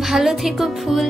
ভালো থেকো ফুল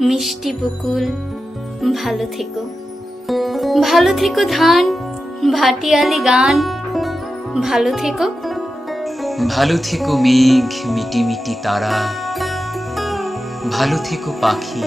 মিষ্টি বকুল ভালো থেকো। ভালো থেকো ধান ভাটিয়ালি গান ভালো থেকো। ভালো থেকো মেঘ মিটি মিটি তারা। ভালো থেকো পাখি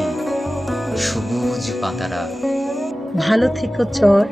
সবুজ পাতারা। ভালো থেকো চর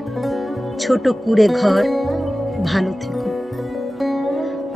ছোট কুড়ে ঘর ভালো থেকো।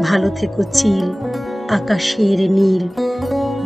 ভালো থেকো চিল আকাশের নীল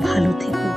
ভালো থেকো।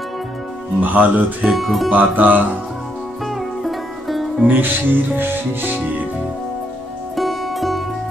ভালো থেকো পাতা নিশির শিশির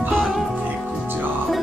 ভালো থেকো জল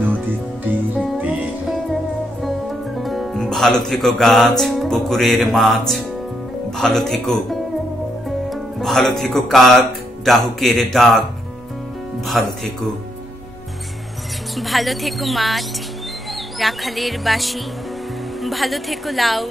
নদীর তীর তীর। ভালো থেকো গাছ পুকুরের মাছ ভালো থেকো। ভালো থেকো কাক ডাহুকের ডাক ভালো থেকো। ভালো থেকো মাঠ রাখালের বাসি। ভালো থেকো লাউ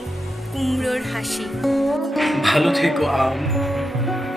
কুমড়োর হাসি। ভালো থেকো আম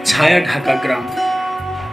ছায়া ঢাকা গ্রাম।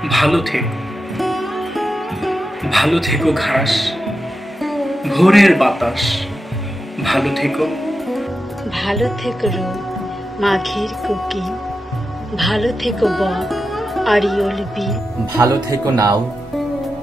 ভালো থেকো। ভালো থেকো ঘাস ভোরের বাতাস। ভালো থেকো। ভালো থেকো রোদ মাঘের কুকি ভালো থেকো বক ভালো থেকো নাও,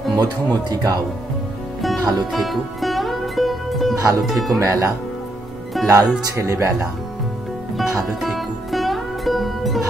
মধুমতি গাও। ভালো থেকো ভালো থেকো মেলা, লাল ছেলেবেলা। ভালো থেকো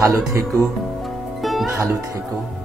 ভালো থেকো ভালো থেকো।